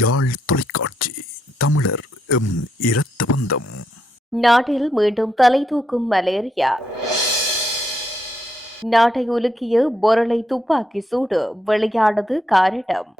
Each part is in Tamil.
யாழ் தொலைக்காட்சி தமிழர் எம் இரத்த பந்தம். நாட்டில் மீண்டும் தலை தூக்கும் மலேரியா. நாட்டை உலுக்கிய பொருளை துப்பாக்கி சூடு வெளியானது காரணம்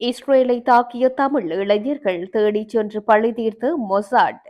இஸ்ரேலை தாக்கிய தமிழ் இளைஞர்கள் தேடிச் சென்று பழி தீர்த்த மொசாட்.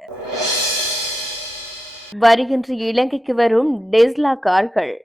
வருகின்ற இலங்கைக்கு வரும் டெஸ்லா கார்கள்.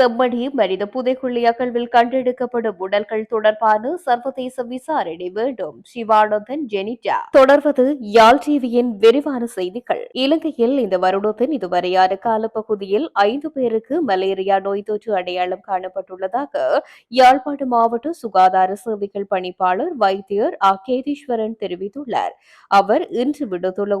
செம்மணி மனித புதைக்குழி அகழ்வில் கண்டெடுக்கப்படும் உடல்கள் தொடர்பான சர்வதேச விசாரணை வேண்டும். சிவானந்தன் ஜெனிட்டா. தொடர்வது யாழ் டிவியின் விரிவான செய்திகள். இலங்கையில் இந்த வருடத்தின் இதுவரையான காலப்பகுதியில் ஐந்து பேருக்கு மலேரியா நோய் தொற்று அடையாளம் காணப்பட்டுள்ளதாக யாழ்ப்பாண மாவட்ட சுகாதார சேவைகள் பணிப்பாளர் வைத்தியர் அகேதீஸ்வரன் தெரிவித்துள்ளார். அவர் இன்று விடுத்துள்ள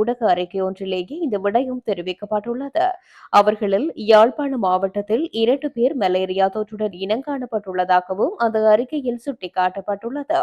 ஊடக அறிக்கை ஒன்றிலேயே இந்த விடயம் தெரிவிக்கப்பட்டுள்ளது. அவர்களில் யாழ்ப்பாண மாவட்டத்தில் இரண்டு பேர் மலேரியா தொற்றுடன் இனங்காணப்பட்டுள்ளதாகவும் அந்த அறிக்கையில் சுட்டிக்காட்டப்பட்டுள்ளது.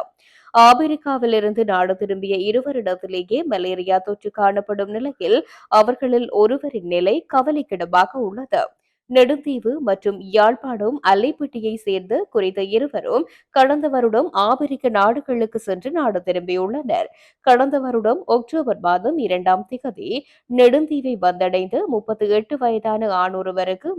ஆப்பிரிக்காவிலிருந்து நாடு திரும்பிய இருவரிடத்திலேயே மலேரியா தொற்று காணப்படும் நிலையில் அவர்களில் ஒருவரின் நிலை கவலைக்கிடமாக உள்ளது. நெடுந்தீவு மற்றும் யாழ்ப்பாணம் அல்லைப்பட்டியை சேர்ந்த குறித்த இருவரும் கடந்த வருடம் ஆப்பிரிக்க நாடுகளுக்கு சென்று நாடு திரும்பியுள்ளனர். கடந்த வருடம் அக்டோபர் மாதம் இரண்டாம் திகதி நெடுந்தீவை வந்தடைந்த முப்பத்தி எட்டு வயதான ஆணொருவருக்கு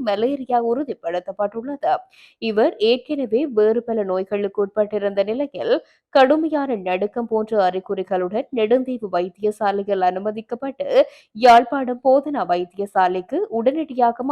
மலேரியா உறுதிப்படுத்தப்பட்டுள்ளது. இவர் ஏற்கனவே வேறு பல நோய்களுக்கு உட்பட்டிருந்த நிலையில் கடுமையான நடுக்கம் போன்ற அறிகுறிகளுடன் நெடுந்தீவு வைத்தியசாலையில் அனுமதிக்கப்பட்டு யாழ்ப்பாணம் போதனா வைத்தியசாலைக்கு உடனடியாக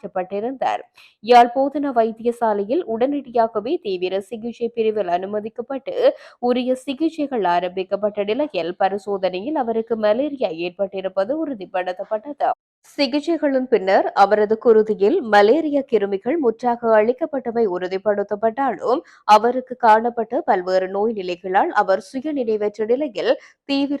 மாற்றப்பட்டிருந்தார் யாழ் போதனா வைத்தியசாலையில் உடனடியாகவே தீவிர சிகிச்சை பிரிவில் அனுமதிக்கப்பட்டு உரிய சிகிச்சைகள் ஆரம்பிக்கப்பட்ட நிலையில் பரிசோதனையில் அவருக்கு மலேரியா ஏற்பட்டிருப்பது உறுதிப்படுத்தப்பட்டது. சிகிச்சைகளின் பின்னர் அவரது குருதியில் மலேரியா கிருமிகள் முற்றாக அழிக்கப்பட்டவை உறுதிப்படுத்தப்பட்டாலும் அவருக்கு காணப்பட்ட பல்வேறு நோய் நிலைகளால் அவர் சுய நினைவற்ற நிலையில் தீவிர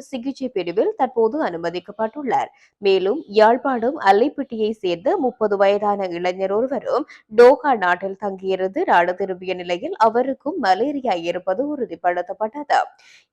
சிகிச்சை பிரிவில் தற்போது அனுமதிக்கப்பட்டுள்ளார். மேலும் யாழ்ப்பாணம் அல்லைப்பட்டியை சேர்ந்த முப்பது வயதான இளைஞர் ஒருவரும் டோஹா நாட்டில் தங்கியிருந்து நாடு திரும்பிய நிலையில் அவருக்கும் மலேரியா இருப்பது உறுதிப்படுத்தப்பட்டது.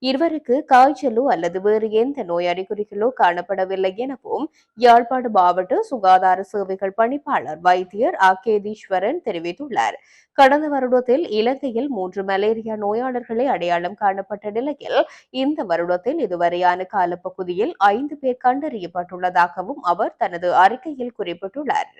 இருவருக்கு காய்ச்சலோ அல்லது வேறு எந்த நோய் அறிகுறிகளோ காணப்படவில்லை எனவும் யாழ்ப்பாணம் மாவட்ட சுகாதார சேவைகள் பணிப்பாளர் வைத்தியர் ஆகேதீஸ்வரன் தெரிவித்துள்ளார். கடந்த வருடத்தில் இலங்கையில் மூன்று மலேரியா நோயாளர்களை அடையாளம் காணப்பட்ட நிலையில் இந்த வருடத்தில் இதுவரையான காலப்பகுதியில் ஐந்து பேர் கண்டறியப்பட்டுள்ளதாகவும் அவர் தனது அறிக்கையில் குறிப்பிட்டுள்ளார்.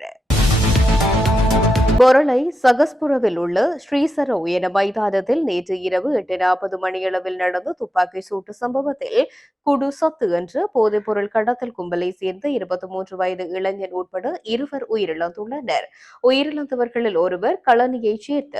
பொருளை சகஸ்புரவில் உள்ள ஸ்ரீசரோ என மைதானத்தில் நேற்று இரவு எட்டு நாற்பது மணியளவில் நடந்த துப்பாக்கி சூட்டு சம்பவத்தில் குடு சத்து என்ற போதைப்பொருள் கடத்தல் கும்பலை சேர்ந்த இருபத்தி மூன்று வயது இளைஞர் உட்பட இருவர் உயிரிழந்துள்ளனர். உயிரிழந்தவர்களில் ஒருவர் களனியைச் சேர்ந்த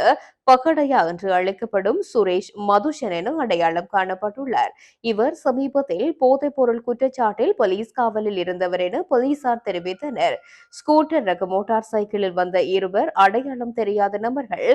பகடையா என்று அழைக்கப்படும் சுரேஷ் மதுஷன் என அடையாளம் காணப்பட்டுள்ளார். இவர் சமீபத்தில் போதைப்பொருள் குற்றச்சாட்டில் போலீஸ் காவலில் இருந்தவர் என போலீசார் தெரிவித்தனர். ஸ்கூட்டர் ரக மோட்டார் சைக்கிளில் வந்த இருவர் அடையாளம் தெரியாத நபர்கள்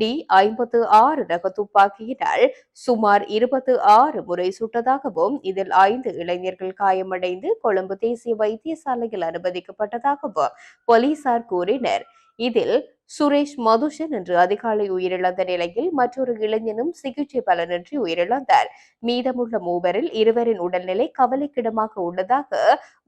டி ஐம்பத்து ஆறு ரக துப்பாக்கியினால் சுமார் இருபத்து ஆறு முறை சுட்டதாகவும் இதில் ஐந்து இளைஞர்கள் காயமடைந்து கொழும்பு தேசிய வைத்தியசாலையில் அனுமதிக்கப்பட்டதாகவும் போலீசார் கூறினர். இதில் சுரேஷ் மதுஷன் இன்று அதிகாலை உயிரிழந்த நிலையில் மற்றொரு இளைஞனும் சிகிச்சை பலனின்றி உயிரிழந்தார். மீதமுள்ள மூவரில் இருவரின் உடல்நிலை கவலைக்கிடமாக உள்ளதாக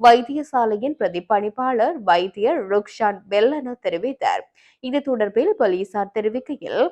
வைத்தியசாலையின் பிரதிப்பணிப்பாளர் வைத்தியர் ருக்ஷான் பெல்லன தெரிவித்தார். இது தொடர்பில் போலீசார் தெரிவிக்கையில்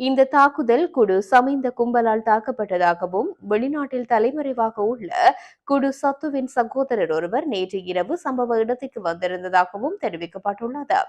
இந்த தாக்குதல் குடு சமைந்த கும்பலால் தாக்கப்பட்டதாகவும் வெளிநாட்டில் தலைமறைவாக உள்ள குடு சத்துவின் சகோதரர் ஒருவர் நேற்று இரவு சம்பவ இடத்திற்கு வந்திருந்ததாகவும் தெரிவிக்கப்பட்டுள்ளது.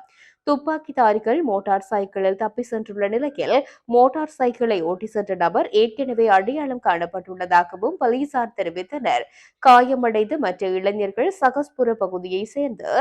துப்பாக்கிதாரிகள் மோட்டார் சைக்கிளில் தப்பி சென்றுள்ள நிலையில் மோட்டார் சைக்கிளை ஓட்டி சென்ற நபர் ஏற்கனவே அடையாளம் காணப்பட்டுள்ளதாகவும் போலீசார் தெரிவித்தனர். காயமடைந்து மற்ற இளைஞர்கள் சகஸ்புர பகுதியை சேர்ந்து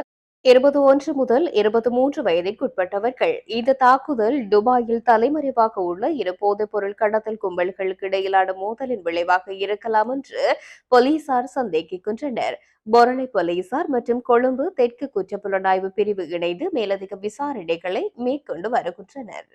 இருபது ஒன்று முதல் இருபத்தி மூன்று வயதிற்குட்பட்டவர்கள் இந்த தாக்குதல் துபாயில் தலைமறைவாக உள்ள இரு போதைப் பொருள் கடத்தல் கும்பல்களுக்கு இடையிலான மோதலின் விளைவாக இருக்கலாம் என்று போலீசார் சந்தேகிக்கின்றனர். பொருளை போலீசார் மற்றும் கொழும்பு தெற்கு குற்றப்புலனாய்வு பிரிவு இணைந்து மேலதிக விசாரணைகளை மேற்கொண்டு வருகின்றனர்.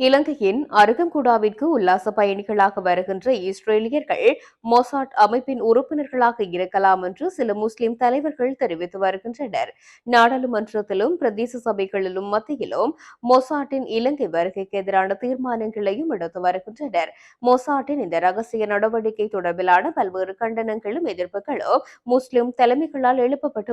இலங்கையின் அருகங்குடாவிற்கு உல்லாச பயணிகளாக வருகின்ற இஸ்ரேலியர்கள் மொசாட் அமைப்பின் உறுப்பினர்களாக இருக்கலாம் என்று சில முஸ்லிம் தலைவர்கள் தெரிவித்து வருகின்றனர். நாடாளுமன்றத்திலும் பிரதேச சபைகளிலும் மத்தியிலும் மொசாட்டின் இலங்கை வருகைக்கு எதிரான தீர்மானங்களையும் எடுத்து வருகின்றனர். மொசாட்டின் இந்த ரகசிய நடவடிக்கை தொடர்பிலான பல்வேறு கண்டனங்களும் எதிர்ப்புகளும் முஸ்லிம் தலைமைகளால் எழுப்பப்பட்டு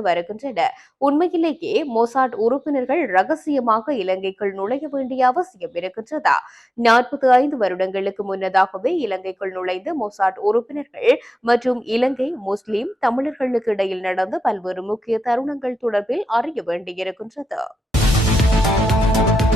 வருகின்றன. உண்மையிலேயே மொசாட் உறுப்பினர்கள் ரகசியமாக இலங்கைக்குள் நுழைய வேண்டிய அவசியம் இருக்கின்றது வருகின்றதா நாற்பத்தி ஐந்து வருடங்களுக்கு முன்னதாகவே இலங்கைக்குள் நுழைந்த மொசாட் உறுப்பினர்கள் மற்றும் இலங்கை முஸ்லிம் தமிழர்களுக்கு இடையில் நடந்த பல்வேறு முக்கிய தருணங்கள் தொடர்பில் அறிய வேண்டியிருக்கின்றது.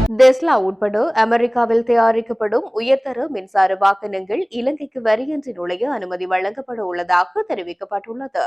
டெஸ்லா உட்பட அமெரிக்காவில் தயாரிக்கப்படும் உயர்தர மின்சார வாகனங்கள் இலங்கைக்கு வரியின்றி நுழைய அனுமதி வழங்கப்பட உள்ளதாக தெரிவிக்கப்பட்டுள்ளது.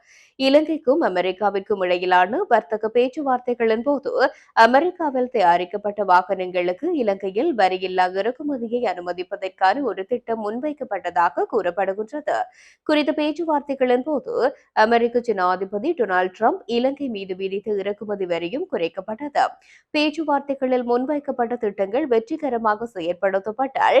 இலங்கைக்கும் அமெரிக்காவிற்கும் இடையிலான வர்த்தக பேச்சுவார்த்தைகளின் போது அமெரிக்காவில் தயாரிக்கப்பட்ட வாகனங்களுக்கு இலங்கையில் வரியில்லா இறக்குமதியை அனுமதிப்பதற்கான ஒரு திட்டம் முன்வைக்கப்பட்டதாக கூறப்படுகின்றது. குறித்த பேச்சுவார்த்தைகளின் போது அமெரிக்க ஜனாதிபதி டொனால்டு டிரம்ப் இலங்கை மீது விதித்த இறக்குமதி வரியும் குறைக்கப்பட்டது. பேச்சுவார்த்தைகளில் முன்வைக்க முன்வைக்கப்பட்ட திட்டங்கள் வெற்றிகரமாக செயற்படுத்தப்பட்டால்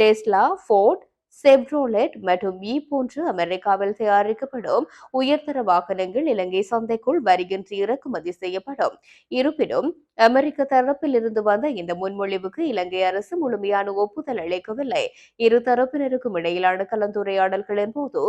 டெஸ்லா ஃபோர்ட் செவ்ரோலெட் மற்றும் இ போன்று அமெரிக்காவில் தயாரிக்கப்படும் உயர்தர வாகனங்கள் இலங்கை சந்தைக்குள் வருகின்ற இறக்குமதி செய்யப்படும். இருப்பினும் அமெரிக்க தரப்பில் இருந்து வந்த இந்த முன்மொழிவுக்கு இலங்கை அரசு முழுமையான ஒப்புதல் அளிக்கவில்லை. இரு தரப்பினருக்கும் இடையிலான கலந்துரையாடல்களின் போது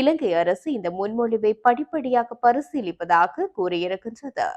இலங்கை அரசு இந்த முன்மொழிவை படிப்படியாக பரிசீலிப்பதாக கூறியிருக்கின்றது.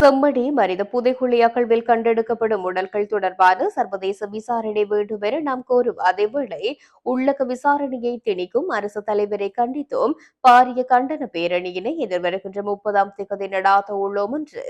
செம்மடி மனித புதைக்குழி அகழ்வில் கண்டெடுக்கப்படும் உடல்கள் தொடர்பான சர்வதேச விசாரணை வேண்டும் என நாம் கோரும் அதேவேளை உள்ளக விசாரணையை திணிக்கும் அரசு தலைவரை கண்டித்தும் பாரிய கண்டன பேரணியினை எதிர்வருகின்ற முப்பதாம் திகதி நடாத்த உள்ளோம் என்று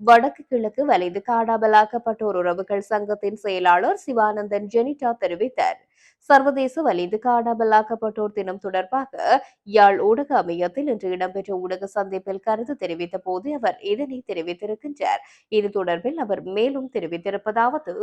வடக்கு கிழக்கு வலைந்து காணாமலாக்கப்பட்டோர் உறவுகள் சங்கத்தின் செயலாளர் சிவானந்தன் ஜெனிட்டா தெரிவித்தார். சர்வதேச வலிந்து காணாமலாக்கப்பட்டோர் தினம் தொடர்பாக யாழ் ஊடக அமையத்தில் இன்று இடம்பெற்ற ஊடக சந்திப்பில் கருத்து தெரிவித்த போது அவர் இதனை தெரிவித்திருக்கின்றார். இது தொடர்பில் அவர் மேலும் தெரிவித்திருப்பதாவது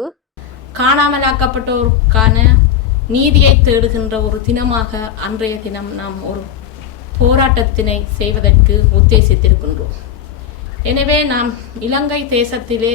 காணாமலாக்கப்பட்டோருக்கான நீதியை தேடுகின்ற ஒரு தினமாக அன்றைய தினம் நாம் ஒரு போராட்டத்தினை செய்வதற்கு உத்தேசித்திருக்கின்றோம். எனவே நாம் இலங்கை தேசத்திலே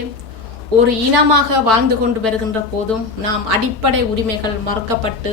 ஒரு இனமாக வாழ்ந்து கொண்டு வருகின்ற போதும் நாம் அடிப்படை உரிமைகள் மறுக்கப்பட்டு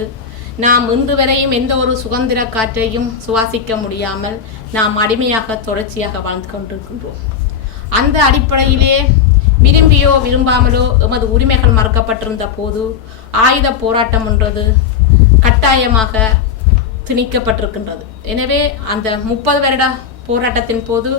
நாம் இன்று வரையும் எந்த ஒரு சுதந்திர காற்றையும் சுவாசிக்க முடியாமல் நாம் அடிமையாக தொடர்ச்சியாக வாழ்ந்து கொண்டிருக்கின்றோம். அந்த அடிப்படையிலே விரும்பியோ விரும்பாமலோ எமது உரிமைகள் மறுக்கப்பட்டிருந்த போது ஆயுத போராட்டம் என்றது கட்டாயமாக திணிக்கப்பட்டிருக்கின்றது. எனவே அந்த முப்பது வருட போராட்டத்தின் போது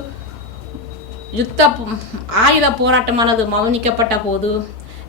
யுத்த ஆயுத போராட்டமானது மௌனிக்கப்பட்ட போது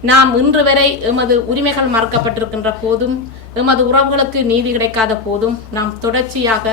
நாம் இன்று வரை எமது உரிமைகள் மறுக்கப்பட்டிருக்கின்ற போதும் எமது உறவுகளுக்கு நீதி கிடைக்காத போதும் நாம் தொடர்ச்சியாக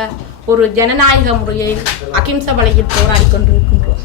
ஒரு ஜனநாயக முறையில் அகிம்ச வழியில் போராடி கொண்டிருக்கின்றோம்.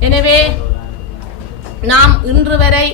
எனவே நாம் இன்று வரை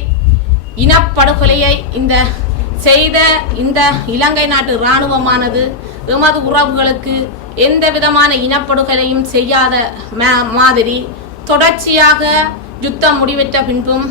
இனப்படுகொலையை இந்த செய்த இந்த இலங்கை நாட்டு இராணுவமானது எமது உறவுகளுக்கு எந்த விதமான இனப்படுகொலையும் செய்யாத மாதிரி தொடர்ச்சியாக யுத்தம் முடிவெற்ற பின்பும்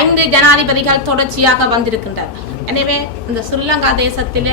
ஐந்து ஜனாதிபதிகள் தொடர்ச்சியாக வந்திருக்கின்றனர். எனவே இந்த ஸ்ரீலங்கா தேசத்தில்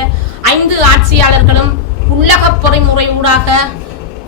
ஐந்து ஆட்சியாளர்களும் உள்ளக பொறிமுறை ஊடாக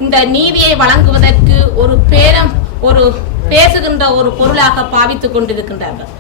இந்த நீதியை வழங்குவதற்கு ஒரு பேரம் ஒரு பேசுகின்ற ஒரு பொருளாக பாவித்துக் கொண்டிருக்கின்றார்கள்.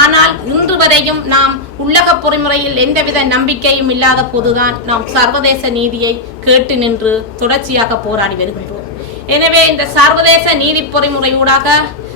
ஆனால் இன்று வரையும் நாம் உள்ளக பொறிமுறையில் எந்தவித நம்பிக்கையும் இல்லாத போதுதான் நாம் சர்வதேச நீதியை கேட்டு நின்று தொடர்ச்சியாக போராடி வருகின்றோம். எனவே இந்த சர்வதேச நீதி பொறிமுறையூடாக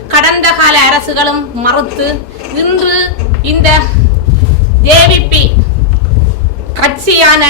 கடந்த கால அரசுகளும் மறுத்து இன்று இந்த ஜேவிபி கட்சியான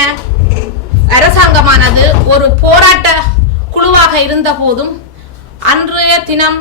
அரசாங்கமானது ஒரு போராட்ட குழுவாக இருந்த போதும் அன்றைய தினம்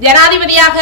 ஜனாதிபதியாக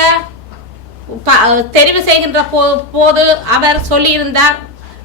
ப- தெரிவு செய்கின்ற போ- போது அவர் சொல்லியிருந்தார்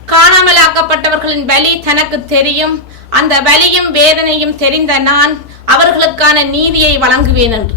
காணாமலாக்கப்பட்டவர்களின் வலி தனக்கு தெரியும். அந்த வலியும் வேதனையும் தெரிந்த நான் அவர்களுக்கான நீதியை வழங்குவேன் என்று.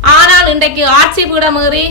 ஆனால் இன்றைக்கு ஆட்சி பீடமேறி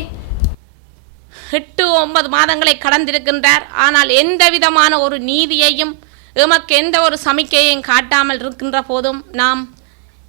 எட்டு ஒன்பது மாதங்களை கடந்திருக்கின்றார். ஆனால் எந்த விதமான ஒரு நீதியையும் எமக்கு எந்த ஒரு சமிக்கையையும் காட்டாமல் இருக்கின்ற போதும் நாம்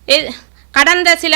எ- கடந்த சில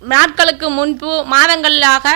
நாட்களுக்கு முன்பு மாதங்களாக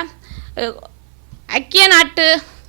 ஐக்கிய நாட்டு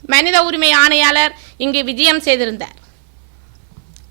மனித உரிமை ஆணையாளர் இங்கு விஜயம் செய்திருந்தார்.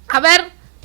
அவர்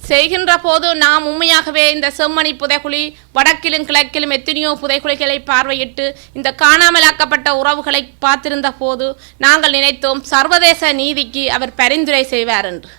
செய்கின்ற போது நாம் உண்மையாகவே இந்த செம்மணி புதைகுழி வடக்கிலும் கிழக்கிலும் எத்தனையோ புதைகுழிகளை பார்வையிட்டு இந்த காணாமலாக்கப்பட்ட உறவுகளை பார்த்திருந்த போது நாங்கள் நினைத்தோம் சர்வதேச நீதிக்கு அவர் பரிந்துரை செய்வார் என்று.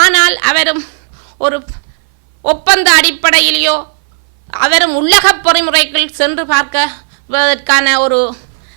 ஆனால் அவரும் ஒரு ஒப்பந்த அடிப்படையிலேயோ அவரும் உள்ளக பொறிமுறைகள் சென்று பார்க்க ஒரு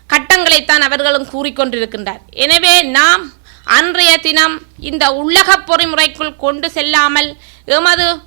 கட்டங்களைத்தான் அவர்களும் கூறிக்கொண்டிருக்கின்றார். எனவே நாம் அன்றைய தினம் இந்த உள்ளகப் பொறிமுறைக்குள் கொண்டு செல்லாமல் எமது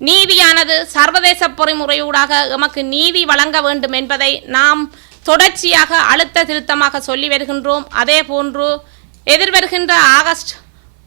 நீதியானது சர்வதேச பொறிமுறையூடாக எமக்கு நீதி வழங்க வேண்டும் என்பதை நாம் தொடர்ச்சியாக அழுத்த திருத்தமாக சொல்லி வருகின்றோம். அதே போன்று எதிர்வருகின்ற ஆகஸ்ட்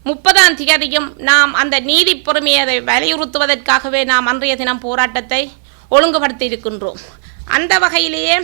முப்பதாம் தேதியும் நாம் அந்த நீதி பொறுமையை வலியுறுத்துவதற்காகவே நாம் அன்றைய தினம் போராட்டத்தை ஒழுங்குபடுத்தி இருக்கின்றோம். அந்த வகையிலேயே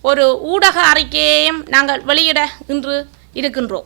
ஒரு ஊடக அறிக்கையையும் நாங்கள் வெளியிட இன்று இருக்கின்றோம்.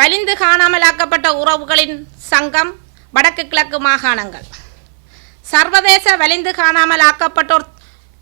வலிந்து காணாமலாக்கப்பட்ட உறவுகளின் சங்கம் வடக்கு கிழக்கு மாகாணங்கள். சர்வதேச வலிந்து காணாமலாக்கப்பட்டோர்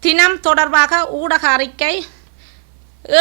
தினம் தொடர்பாக ஊடக அறிக்கை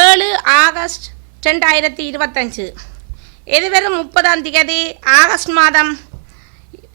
ஏழு ஆகஸ்ட் ரெண்டாயிரத்தி இருபத்தஞ்சு. எதிர்வரும் முப்பதாம் தேதி ஆகஸ்ட் மாதம்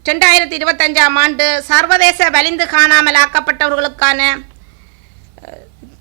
ரெண்டாயிரத்தி இருபத்தஞ்சாம் ஆண்டு சர்வதேச வலிந்து காணாமல் ஆக்கப்பட்டவர்களுக்கான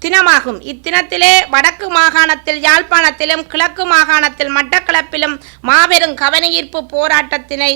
தினமாகும் இத்தினத்திலே வடக்கு மாகாணத்தில் யாழ்ப்பாணத்திலும் கிழக்கு மாகாணத்தில் மட்டக்களப்பிலும் மாபெரும் கவனஈர்ப்பு போராட்டத்தினை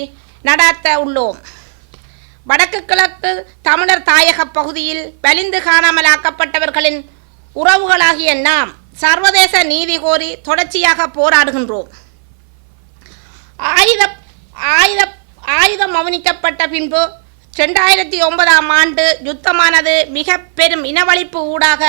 நடாத்த உள்ளோம். வடக்கு கிழக்கு தமிழர் தாயக பகுதியில் வலிந்து காணாமலாக்கப்பட்டவர்களின் உறவுகளாகிய நாம் சர்வதேச நீதி கோரி தொடர்ச்சியாக போராடுகின்றோம். ஆயுத ஆயுத ஆயுதம் மௌனிக்கப்பட்ட பின்பு ரெண்டாயிரத்தி ஒன்பதாம் ஆண்டு யுத்தமானது மிக பெரும் இனவழிப்பு ஊடாக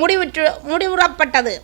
முடிவுற்று முடிவுறப்பட்டது.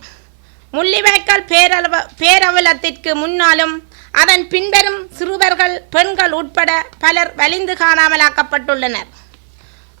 முள்ளிவாய்க்கால் பேரளவ பேரவலத்திற்கு முன்னாலும் அதன் பின்வரும் சிறுவர்கள் பெண்கள் உட்பட பலர் வலிந்து காணாமலாக்கப்பட்டுள்ளனர்.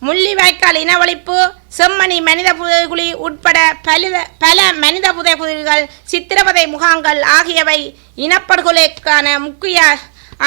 முள்ளிவாய்க்கால் இனவழிப்பு செம்மணி மனித புதைகுழி உட்பட பல பல மனித புதைகுழிகள் சித்திரவதை முகாங்கள் ஆகியவை இனப்படுகொலைக்கான முக்கிய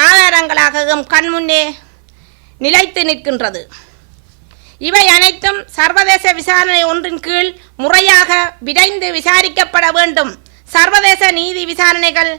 ஆதாரங்களாகவும் கண்முன்னே நிலைத்து நிற்கின்றது. இவை அனைத்தும் சர்வதேச விசாரணை ஒன்றின் கீழ் முறையாக விரைந்து விசாரிக்கப்பட வேண்டும். சர்வதேச நீதி விசாரணைகள்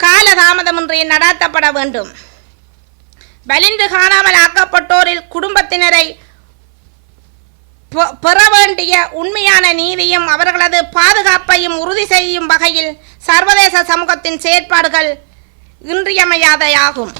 காலதாமதமின்றி நடாத்தப்பட வேண்டும். வலிந்து காணாமல் ஆக்கப்பட்டோரில் குடும்பத்தினரை பெற வேண்டிய உண்மையான நீதியும் அவர்களது பாதுகாப்பையும் உறுதி செய்யும் வகையில் சர்வதேச சமூகத்தின் செயற்பாடுகள் இன்றியமையாதையாகும்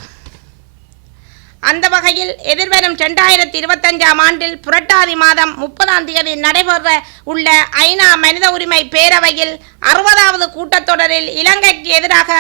அந்த வகையில் எதிர்வரும் ரெண்டாயிரத்தி இருபத்தஞ்சாம் ஆண்டில் புரட்டாதி மாதம் முப்பதாம் தேதி நடைபெற உள்ள ஐநா மனித உரிமை பேரவையில் அறுபதாவது கூட்டத்தொடரில் இலங்கைக்கு எதிராக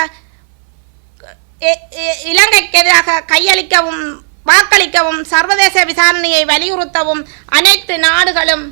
இலங்கைக்கு எதிராக கையளிக்கவும் வாக்களிக்கவும் சர்வதேச விசாரணையை வலியுறுத்தவும் அனைத்து நாடுகளும்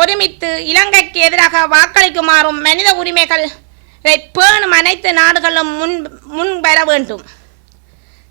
ஒருமித்து இலங்கைக்கு எதிராக வாக்களிக்குமாறும் மனித உரிமைகளை பேணும் அனைத்து நாடுகளும் முன் முன் வர வேண்டும்.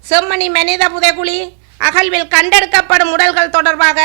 செம்மணி மனித புதைகுழி அகழ்வில் கண்டெடுக்கப்படும் உடல்கள் தொடர்பாக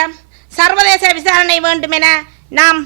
சர்வதேச விசாரணை வேண்டுமென நாம்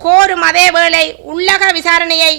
கோரும் அதே வேளை உள்ளக விசாரணையை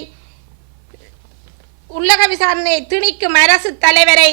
உள்ளக விசாரணையை திணிக்கும் அரசு தலைவரை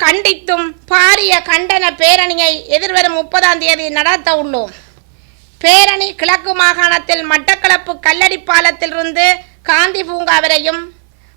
கண்டித்தும் பாரிய கண்டன பேரணியை எதிர்வரும் முப்பதாம் தேதி நடத்த உள்ளோம். பேரணி கிழக்கு மாகாணத்தில் மட்டக்களப்பு கல்லடி பாலத்திலிருந்து காந்தி பூங்கா வரையும்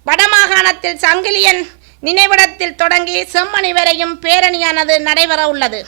வடமாகாணத்தில் சங்கிலியன் நினைவிடத்தில் தொடங்கி செம்மணி வரையும் பேரணியானது நடைபெற உள்ளது.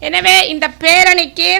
எனவே இந்த பேரணிக்கு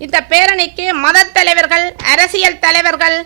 இந்த பேரணிக்கு மத தலைவர்கள் அரசியல் தலைவர்கள்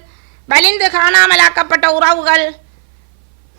வலிந்து காணாமலாக்கப்பட்ட உறவுகள்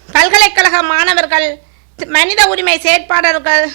பல்கலைக்கழக மாணவர்கள் மனித உரிமை செயற்பாளர்கள்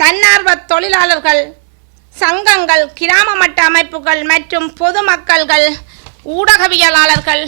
தன்னார்வ தொழிலாளர்கள் சங்கங்கள் கிராம மட்ட அமைப்புகள் மற்றும் பொதுமக்கள்கள் ஊடகவியலாளர்கள்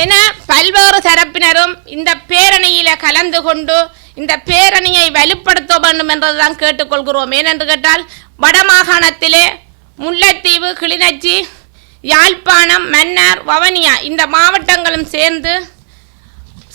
என பல்வேறு தரப்பினரும் இந்த பேரணியில கலந்து கொண்டு இந்த பேரணியை வலுப்படுத்த வேண்டும் என்றுதான் கேட்டுக்கொள்கிறோம். ஏனென்று கேட்டால் வடமாகாணத்திலே முல்லைத்தீவு கிளிநொச்சி யாழ்ப்பாணம் மன்னார் வவனியா இந்த மாவட்டங்களும் சேர்ந்து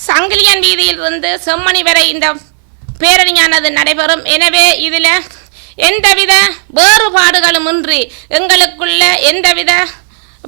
சங்கிலியன் வீதியிலிருந்து செம்மணி வரை இந்த பேரணியானது நடைபெறும். எனவே இதில் எந்தவித வேறுபாடுகளும் இன்றி எங்களுக்குள்ள எந்தவித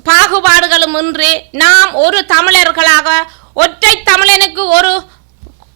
பாகுபாடுகளும் இன்றி நாம் ஒரு தமிழர்களாக ஒற்றை தமிழனுக்கு ஒரு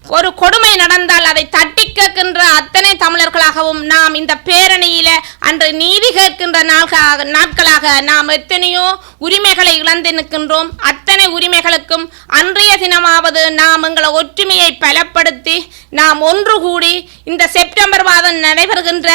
ஒரு கொடுமை நடந்தால் அதை தட்டி கேட்கின்ற அத்தனை தமிழர்களாகவும் நாம் இந்த பேரணியில அன்று நீதி கேட்கின்ற நாள்களாக நாட்களாக நாம் எத்தனையோ உரிமைகளை இழந்து நிற்கின்றோம். அத்தனை உரிமைகளுக்கும் அன்றைய தினமாவது நாம் எங்களை ஒற்றுமையை பலப்படுத்தி நாம் ஒன்று கூடி இந்த செப்டம்பர் மாதம் நடைபெறுகின்ற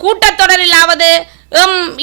கூட்டத்தொடரிலாவது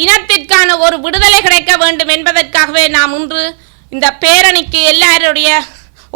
இனத்திற்கான ஒரு விடுதலை கிடைக்க வேண்டும் என்பதற்காகவே நாம் இன்று இந்த பேரணிக்கு எல்லாருடைய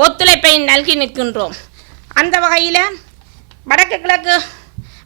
ஒத்துழைப்பை நல்கி நிற்கின்றோம். அந்த வகையில் வடக்கு கிழக்கு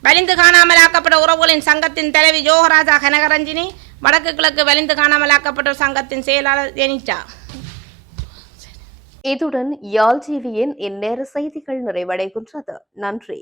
வலிந்து காணாமலாக்கப்பட்ட உறவுகளின் சங்கத்தின் தலைவி ஜோகராஜா கனகரஞ்சினி வடக்கு கிழக்கு வலிந்து காணாமலாக்கப்பட்ட சங்கத்தின் செயலாளர் ஜெனிட்டா. இத்துடன் யாழ் டிவியின் இந்நேர செய்திகள் நிறைவடைகின்றது. நன்றி.